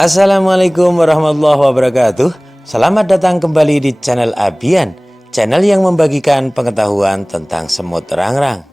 Assalamualaikum warahmatullahi wabarakatuh. Selamat datang kembali di channel Abian, channel yang membagikan pengetahuan tentang semut rangrang.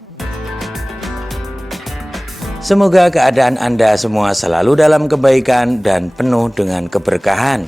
Semoga keadaan Anda semua selalu dalam kebaikan dan penuh dengan keberkahan.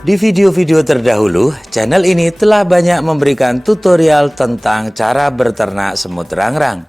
Di video-video terdahulu, channel ini telah banyak memberikan tutorial tentang cara berternak semut rangrang.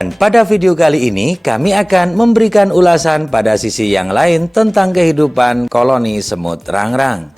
Dan pada video kali ini kami akan memberikan ulasan pada sisi yang lain tentang kehidupan koloni semut rangrang.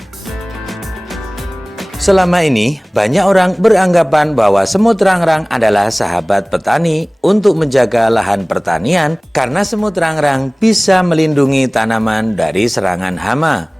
Selama ini, banyak orang beranggapan bahwa semut rangrang adalah sahabat petani untuk menjaga lahan pertanian karena semut rangrang bisa melindungi tanaman dari serangan hama.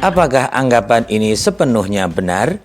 Apakah anggapan ini sepenuhnya benar?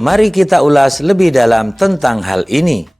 Mari kita ulas lebih dalam tentang hal ini.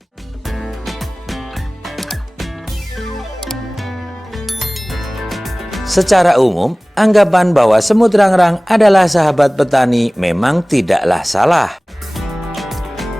Secara umum, anggapan bahwa semut rangrang adalah sahabat petani memang tidaklah salah.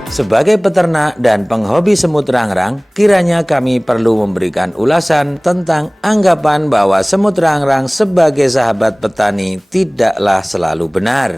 Sebagai peternak dan penghobi semut rangrang, kiranya kami perlu memberikan ulasan tentang anggapan bahwa semut rangrang sebagai sahabat petani tidaklah selalu benar.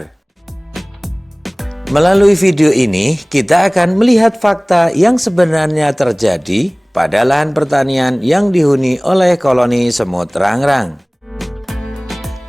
Melalui video ini, kita akan melihat fakta yang sebenarnya terjadi pada lahan pertanian yang dihuni oleh koloni semut rangrang.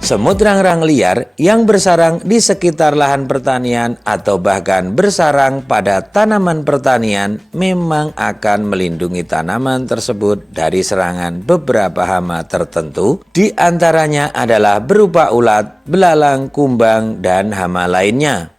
Semut rangrang liar yang bersarang di sekitar lahan pertanian atau bahkan bersarang pada tanaman pertanian memang akan melindungi tanaman tersebut dari serangan beberapa hama tertentu, di antaranya adalah berupa ulat, belalang, kumbang, dan hama lainnya.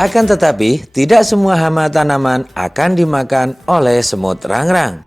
Akan tetapi, tidak semua hama tanaman akan dimakan oleh semut rangrang.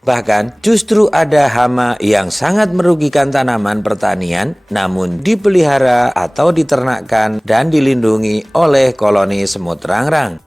Bahkan justru ada hama yang sangat merugikan tanaman pertanian namun dipelihara atau diternakkan dan dilindungi oleh koloni semut rangrang.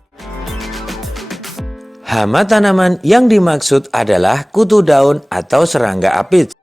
Hama tanaman yang dimaksud adalah kutu daun atau serangga apit.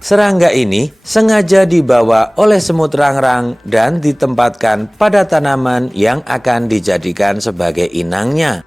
Serangga ini sengaja dibawa oleh semut rangrang dan ditempatkan pada tanaman yang akan dijadikan sebagai inangnya.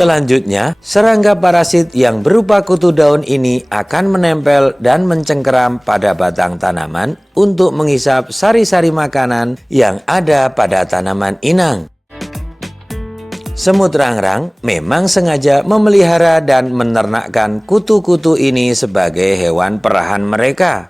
Selanjutnya, serangga parasit yang berupa kutu daun ini akan menempel dan mencengkeram pada batang tanaman untuk menghisap sari-sari makanan yang ada pada tanaman inang. Semut rangrang memang sengaja memelihara dan menernakkan kutu-kutu ini sebagai hewan perahan mereka.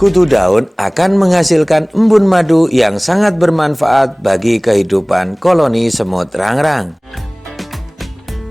Kutu daun akan menghasilkan embun madu yang sangat bermanfaat bagi kehidupan koloni semut rangrang.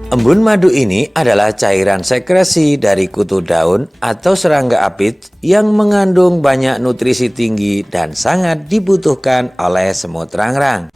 Embun madu ini adalah cairan sekresi dari kutu daun atau serangga apit yang mengandung banyak nutrisi tinggi dan sangat dibutuhkan oleh semut rangrang.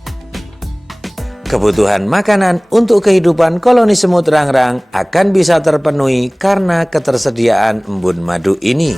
Kebutuhan makanan untuk kehidupan koloni semut rangrang akan bisa terpenuhi karena ketersediaan embun madu ini.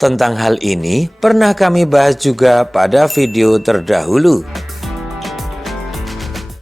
Tentang hal ini pernah kami bahas juga pada video terdahulu.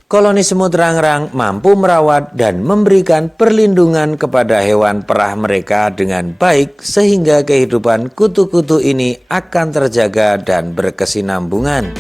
Koloni semut rangrang mampu merawat dan memberikan perlindungan kepada hewan perah mereka dengan baik sehingga kehidupan kutu-kutu ini akan terjaga dan berkesinambungan.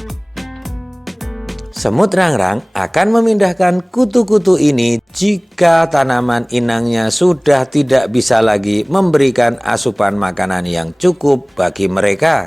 Semut rangrang akan memindahkan kutu-kutu ini jika tanaman inangnya sudah tidak bisa lagi memberikan asupan makanan yang cukup bagi mereka.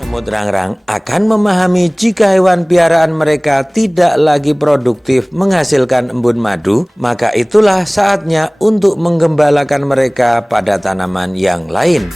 Semut rangrang akan memahami jika hewan piaraan mereka tidak lagi produktif menghasilkan embun madu, maka itulah saatnya untuk menggembalakan mereka pada tanaman yang lain.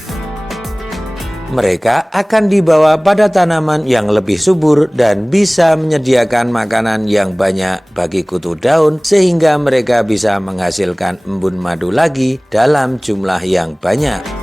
Mereka akan dibawa pada tanaman yang lebih subur dan bisa menyediakan makanan yang banyak bagi kutu daun sehingga mereka bisa menghasilkan embun madu lagi dalam jumlah yang banyak.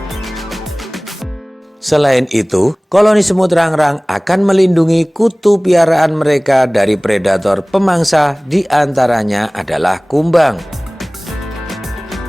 Selain itu, koloni semut rangrang akan melindungi kutu piaraan mereka dari predator pemangsa di antaranya adalah kumbang.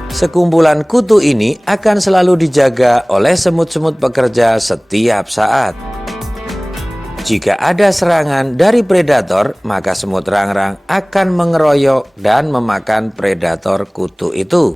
Sekumpulan kutu ini akan selalu dijaga oleh semut-semut pekerja setiap saat. Jika ada serangan dari predator, maka semut rangrang akan mengeroyok dan memakan predator kutu itu.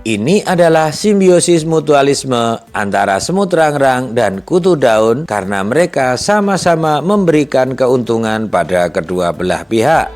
Ini adalah simbiosis mutualisme antara semut rangrang dan kutu daun karena mereka sama-sama memberikan keuntungan pada kedua belah pihak.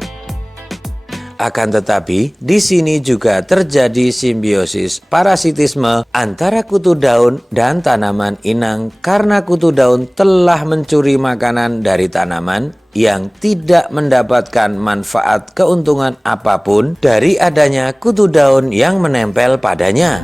Akan tetapi, di sini juga terjadi simbiosis parasitisme antara kutu daun dan tanaman inang karena kutu daun telah mencuri makanan dari tanaman yang tidak mendapatkan manfaat keuntungan apa pun dari adanya kutu daun yang menempel padanya.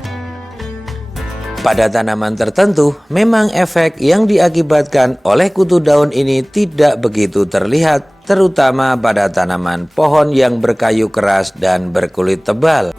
Pada tanaman tertentu, memang efek yang diakibatkan oleh kutu daun ini tidak begitu terlihat, terutama pada tanaman pohon yang berkayu keras dan berkulit tebal.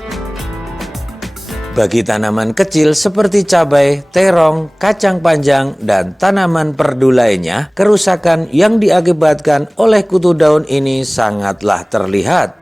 Bagi tanaman kecil seperti cabai, terong, kacang panjang, dan tanaman perdu lainnya, kerusakan yang diakibatkan oleh kutu daun ini sangatlah terlihat.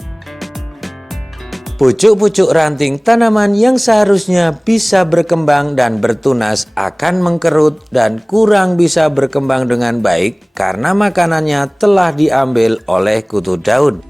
Pucuk-pucuk ranting tanaman yang seharusnya bisa berkembang dan bertunas akan mengkerut dan kurang bisa berkembang dengan baik karena makanannya telah diambil oleh kutu daun.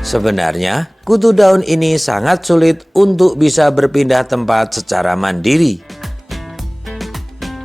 Sebenarnya, kutu daun ini sangat sulit untuk bisa berpindah tempat secara mandiri.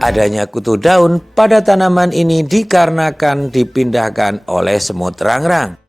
Adanya kutu daun pada tanaman ini dikarenakan dipindahkan oleh semut rangrang.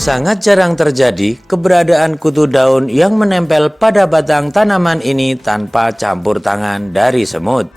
Sangat jarang terjadi keberadaan kutu daun yang menempel pada batang tanaman ini tanpa campur tangan dari semut.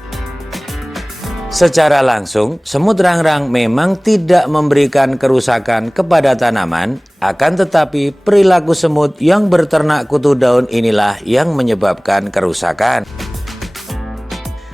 Secara langsung, semut rangrang memang tidak memberikan kerusakan kepada tanaman, akan tetapi perilaku semut yang berternak kutu daun inilah yang menyebabkan kerusakan.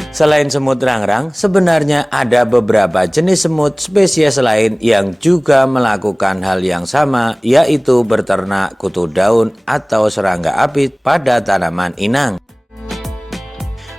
Selain semut rangrang, sebenarnya ada beberapa jenis semut spesies lain yang juga melakukan hal yang sama, yaitu berternak kutu daun atau serangga api pada tanaman inang.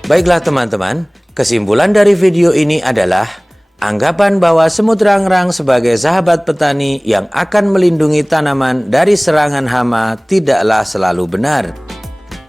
Baiklah teman-teman, Kesimpulan dari video ini adalah anggapan bahwa semut rangrang sebagai sahabat petani yang akan melindungi tanaman dari serangan hama tidaklah selalu benar.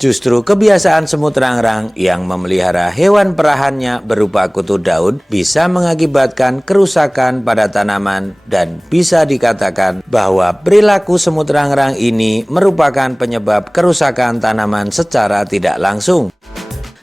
Justru kebiasaan semut rangrang yang memelihara hewan perahannya berupa kutu daun bisa mengakibatkan kerusakan pada tanaman dan bisa dikatakan bahwa perilaku semut rangrang ini merupakan penyebab kerusakan tanaman secara tidak langsung.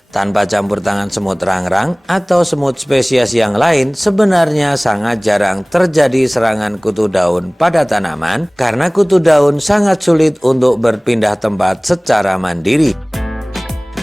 Tanpa campur tangan semut rangrang atau semut spesies yang lain, sebenarnya sangat jarang terjadi serangan kutu daun pada tanaman karena kutu daun sangat sulit untuk berpindah tempat secara mandiri.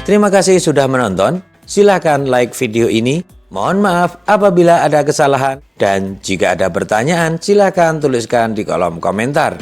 Terima kasih sudah menonton. Silahkan like video ini. Mohon maaf apabila ada kesalahan dan jika ada pertanyaan silahkan tuliskan di kolom komentar.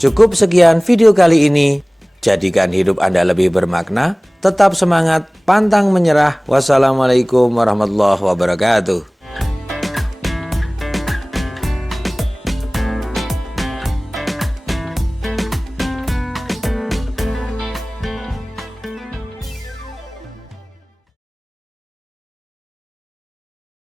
Cukup sekian video kali ini. Jadikan hidup Anda lebih bermakna, tetap semangat, pantang menyerah. Wassalamualaikum warahmatullahi wabarakatuh.